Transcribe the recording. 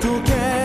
Tu queres.